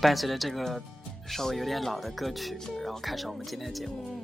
伴随着这个稍微有点老的歌曲，然后开始我们今天的节目。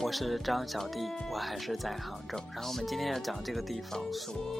我是张小弟，我还是在杭州。然后我们今天要讲的这个地方是我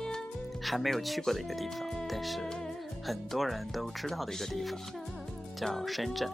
还没有去过的一个地方，但是很多人都知道的一个地方，叫深圳。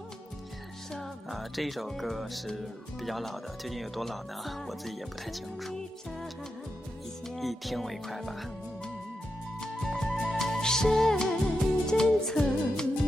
啊，这一首歌是比较老的，究竟有多老呢？我自己也不太清楚。一一听为快吧。深圳曾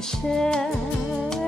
深。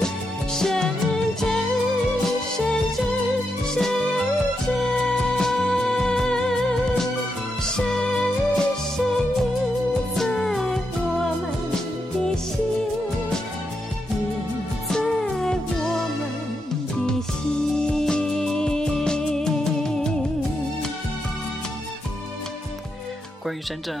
于深圳，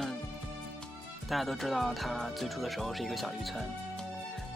大家都知道，它最初的时候是一个小渔村，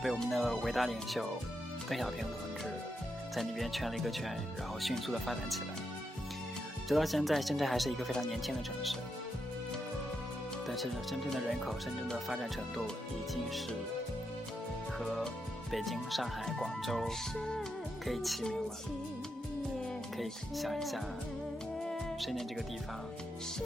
被我们的伟大领袖邓小平同志在那边圈了一个圈，然后迅速的发展起来。直到现在，深圳还是一个非常年轻的城市，但是深圳的人口、深圳的发展程度已经是和北京、上海、广州可以齐名了。可以想一下。深圳这个地方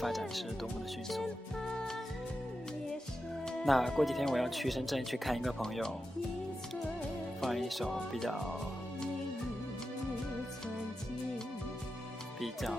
发展是多么的迅速。那过几天我要去深圳去看一个朋友，放一首比较比较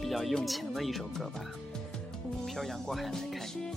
比较用情的一首歌吧，《漂洋过海来看你》。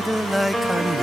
的来看你，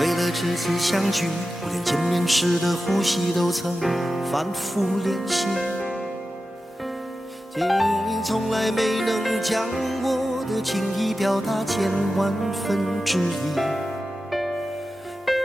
为了这次相聚，我连见面时的呼吸都曾反复练习。你从来没能将我的情意表达千万分之一。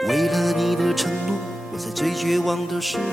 为了你的承诺，我在最绝望的时候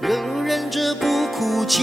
仍忍着不哭泣。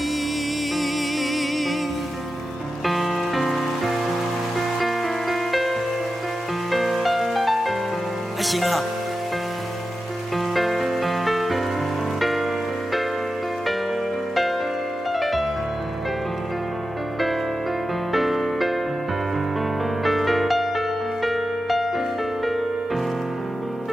行哈。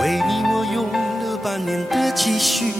为你，我用了半年的积蓄，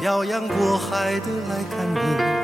漂洋过海的来看你。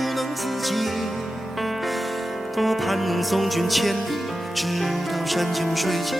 多盼能送君千里，直到山穷水尽，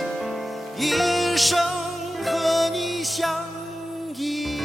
一生和你相依。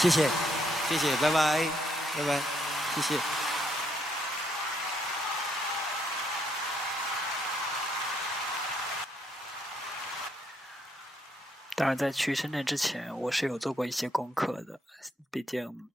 谢谢，谢谢，拜拜，拜拜，谢谢。当然，在去深圳之前，我是有做过一些功课的，毕竟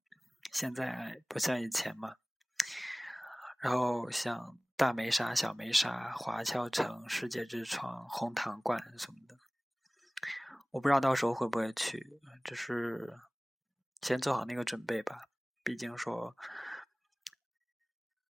现在不像以前嘛。然后像大梅沙、小梅沙、华侨城、世界之窗、红糖罐什么的，我不知道到时候会不会去，只是先做好那个准备吧。毕竟说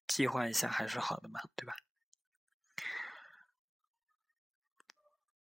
计划一下还是好的嘛，对吧？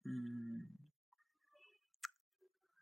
嗯。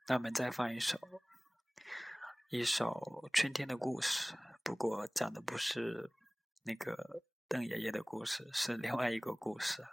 那我们再放一首，一首春天的故事。不过讲的不是那个邓爷爷的故事，是另外一个故事。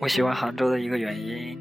我喜欢杭州的一个原因，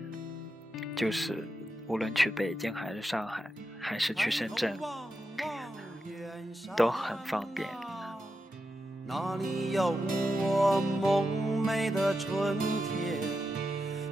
就是无论去北京还是上海，还是去深圳，都很方便。那里有我梦寐的春天？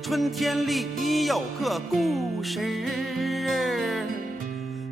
春天里有个故事，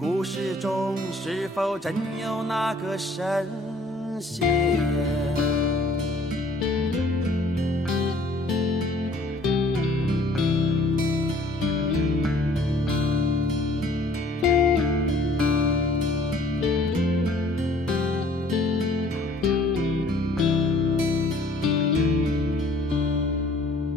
故事中是否真有那个神仙？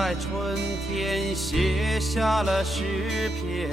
在春天写下了诗篇？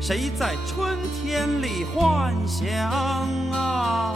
谁在春天里幻想啊？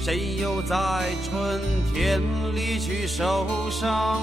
谁又在春天里去受伤？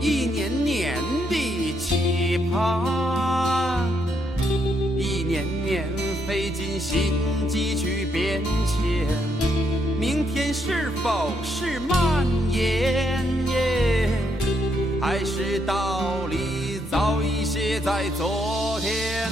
一年年的期盼，一年年费尽心机去变迁。明天是否是蔓延？道理早已写在昨天？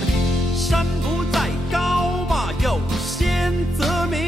山不在高嘛，有仙则名；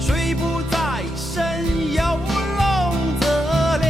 水不在深，有龙则灵。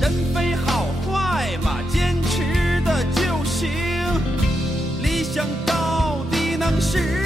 人非好坏嘛，坚持的就行。理想到底能实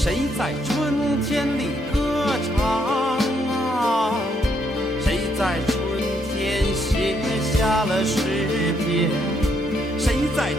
谁在春天里歌唱啊？谁在春天写下了诗篇？谁在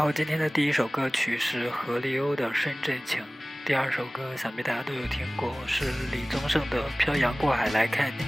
然后今天的第一首歌曲是何立鸥的《深圳情》，第二首歌想必大家都有听过，是李宗盛的《漂洋过海来看你》。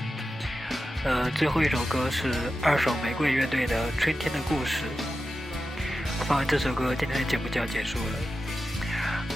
呃，最后一首歌是二手玫瑰乐队的《春天的故事》。放完这首歌，今天的节目就要结束了。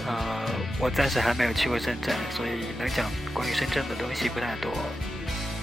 呃，我暂时还没有去过深圳，所以能讲关于深圳的东西不太多。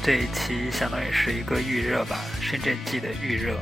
这一期相当于是一个预热吧，深圳季的预热。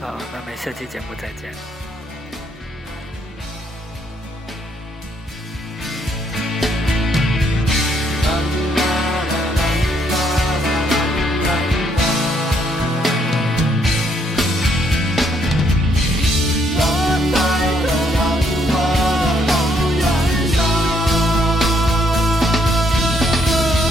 好，那么下期节目再见。